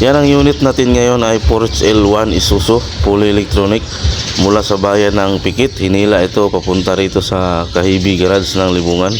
Yan ang unit natin ngayon ay Porsche L1 Isuzu fully electronic mula sa bayan ng Pikit. Hinila ito papunta rito sa Kahibi Garage ng Libungan.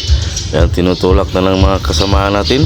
Yan tinutulak na ng mga kasamahan natin.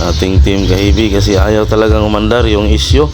Ating team Kahibi kasi ayaw talagang umandar yung isyo.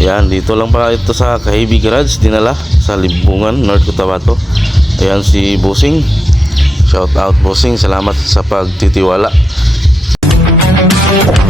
Ayan, dito lang pala ito sa Kahibi Garage, dinala sa Libungan, North Cotabato. Ayan si Bossing. Shout out Bossing, salamat sa pagtitiwala. Yan,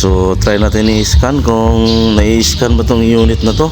so try natin i-scan kung nai-scan ba tong unit na to.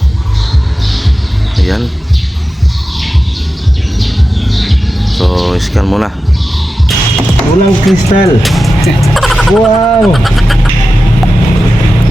Ayan. So, scan muna. Walang kristal. wow.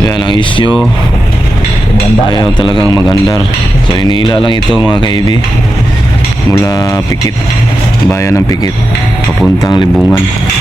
Yan ang issue. Maganda. Ayaw talagang magandar. So hinila lang ito mga kaibi. Mula Pikit, bayan ng Pikit, papuntang Libungan.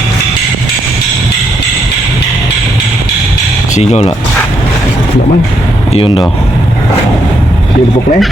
Sigaw la. Wala man. Yun daw. Di bukok na eh.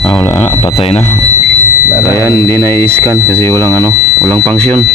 Ah, wala na. Patay na. Kaya hindi na i-scan kasi walang ano, walang function.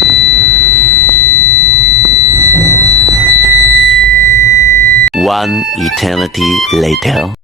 One eternity later.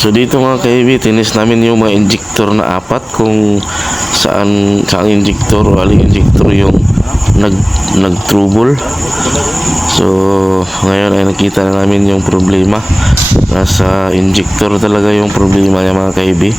So dito mga kaibi, tinis namin yung mga injector na apat kung saan saan injector o aling injector yung nag nag-trouble. So ngayon ay nakita na namin yung problema. Nasa injector talaga yung problema niya mga kaibi.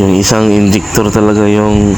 Yung isang injector talaga yung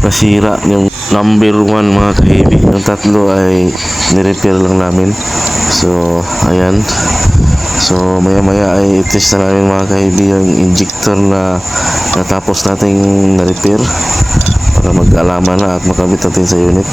nasira yung number one mga kaibi. Yung tatlo ay nirepair lang namin. So ayan. So maya maya ay test na namin mga kaibi yung injector na natapos nating na-repair para mag-alaman na at makabit natin sa unit.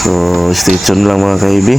So stay tuned lang mga kaibi.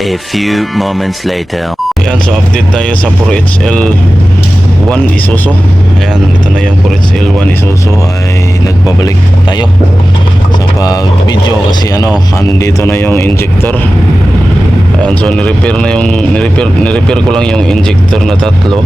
A few moments later. Ayan, so update tayo sa 4HL 1 Isuzu. Ayan, ito na yung 4HL 1 Isuzu ay nagbabalik tayo sa pag-video kasi ano, andito na yung injector. Ayan, so ni-repair na yung ni-repair, ni-repair ko lang yung injector na tatlo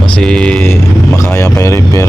kasi makaya pa i-repair.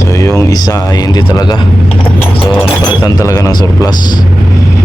So yung isa ay hindi talaga. So napalitan talaga ng surplus.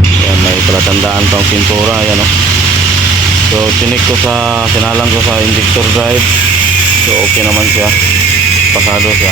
Ayan, may palatandaan pang pintura, ayan oh. So, tinik ko sa, sinalang ko sa injector drive. So, okay naman siya. Pasado siya.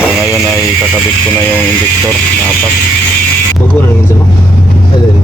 So, ngayon ay kakabit ko na yung injector na apat. Bago na yung mo. Alin.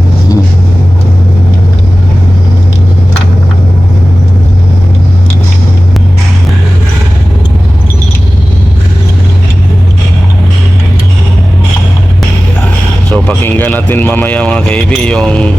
So, pakinggan natin mamaya mga kaibi yung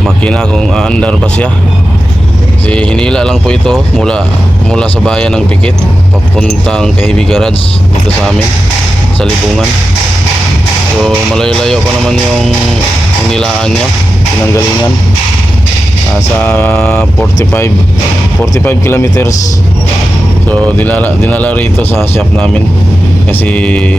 makina kung aandar ba siya. Kasi hinila lang po ito mula mula sa bayan ng Pikit papuntang Kahibi Garage dito sa amin sa Libungan. So malayo-layo pa naman yung hinilaan niya, pinanggalingan. Nasa 45 45 kilometers. So dinala dinala rito sa shop namin kasi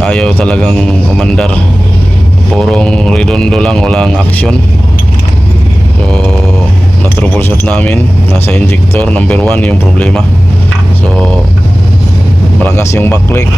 ayaw talagang umandar. Purong redondo lang, walang action. Na-troubleshoot namin. Nasa injector, number one yung problema. So, malakas yung backlight.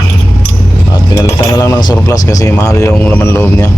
At pinalitan na lang ng surplus kasi mahal yung laman loob niya.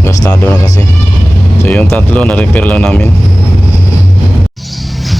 Gastado na kasi. So, yung tatlo, na-repair lang namin.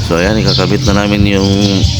So, ayan, ikakabit na namin yung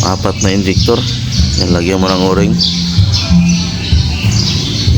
apat na injector. Yan, lagyan mo ng o-ring.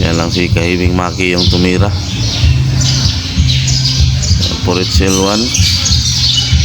Yan lang si Kahibing Maki yung tumira. Poritsil 1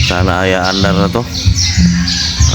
sana ay aandar na to.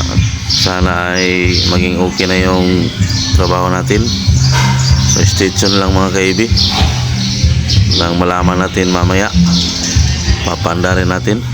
At sana ay maging okay na yung trabaho natin. So stay tuned lang mga kaibi lang malaman natin mamaya papandarin natin.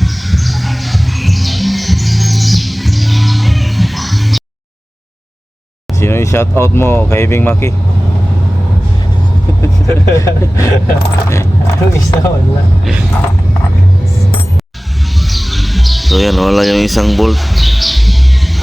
Sino yung shoutout mo kaibing Maki? Yung isa wala. So yan, wala yung isang bolt.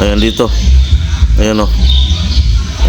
Ayan dito. Ayan o.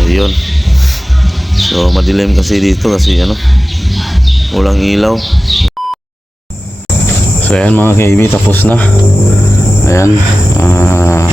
Ayun. So, madilim kasi dito kasi ano, walang ilaw. So, ayan mga kaibi, tapos na. Ayan, ah,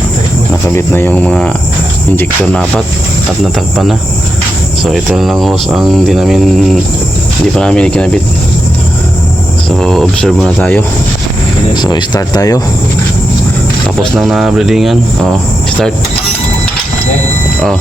nakabit na yung mga injector na apat at natakpan na. So, ito lang hose ang di namin, hindi pa namin ikinabit. So, observe muna tayo. So, start tayo. Tapos na na breedingan. Oh, start. Oh.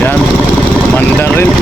Yan, mandar rin.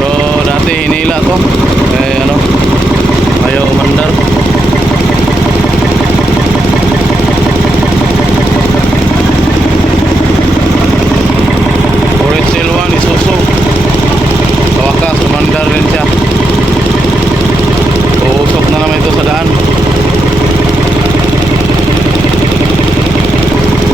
So, dati hinila to. Eh, ano, ayaw mandar. Orit Silwan, Isuzu. Sa wakas, mandar rin siya. Uusok na naman ito sa daan.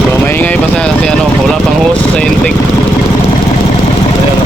So maingay pa siya kasi ano, wala pang hose sa intake. Ayan.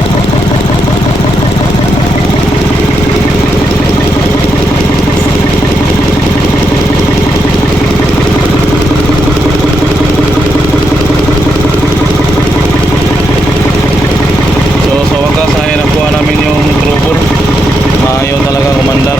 So sa wakas ay nakuha namin yung trouble. Ayaw talaga kumandar.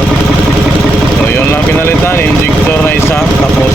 So yun lang pinalitan, injector na isa tapos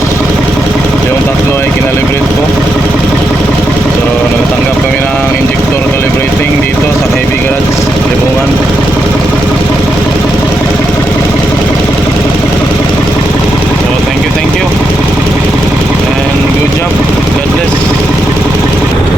yung tatlo ay kinalibrate ko. So nagtanggap kami ng injector calibrating dito sa Heavy Garage, Libungan. So thank you, thank you. And good job. God bless.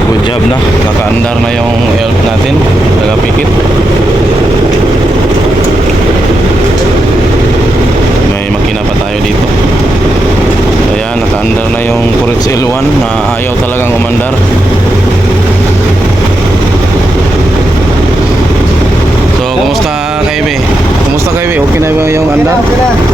Good job na. Nakaandar na yung elf natin. Tagapikit. May umaandar na yung Courage L1 na ayaw talagang umandar so kumusta kayo be? kumusta kayo be? okay na ba yung andar? okay na, okay na.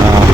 Ah.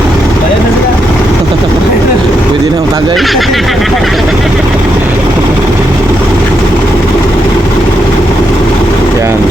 na sila pwede na yung tagay yan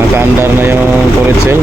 nakaandar na yung Courage L.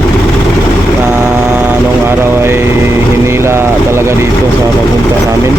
talaga dito sa papunta namin.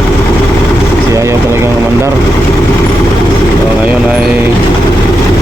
Kasi ayaw talagang umandar. So, ngayon ay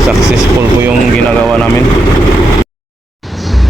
successful po yung ginagawa namin.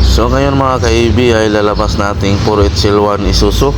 So ngayon mga ka-AB ay lalabas nating 4HL1 Isuzu.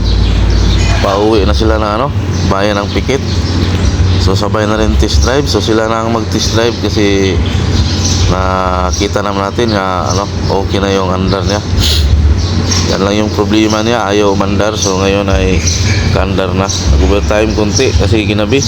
Pauwi na sila na ano, bayan ng Pikit. So sabay na rin test drive. So sila na ang mag-test drive kasi nakita naman natin na ano, okay na yung andar niya. Yan lang yung problema niya, ayaw mandar. So ngayon ay kandar na. Nag-overtime konti kasi ginabi.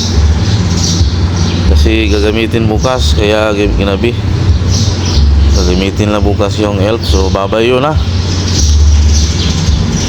Kasi gagamitin bukas kaya ginabi. Gagamitin na bukas yung elf. So babayo na.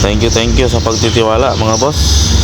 Thank you, thank you sa pagtitiwala mga boss.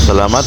Salamat.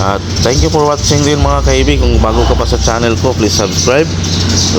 At thank you for watching din mga kaibig. Kung bago ka pa sa channel ko, please subscribe,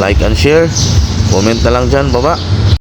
like and share. Comment na lang dyan baba.